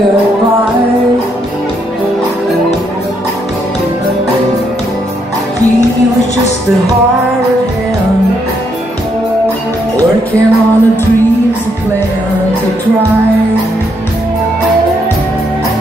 goodbye. He was just a hired hand Working on the dreams and plans to try.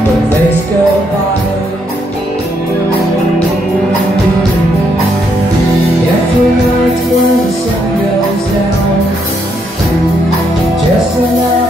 But days go by Every night when the sun goes down Just lonely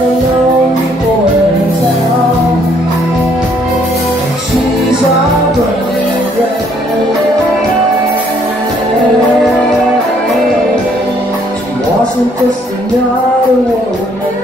wasn't just another woman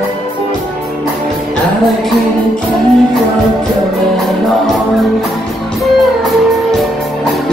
And I couldn't keep her coming on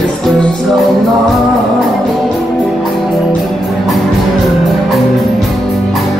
It's been so long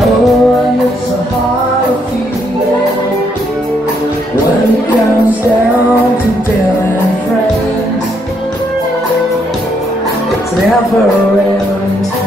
Oh, and it's a hard feeling When it comes down to friends It's never ends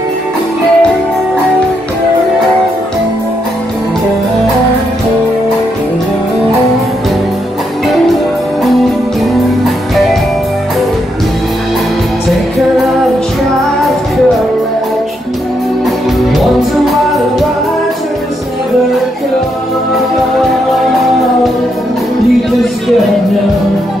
don't know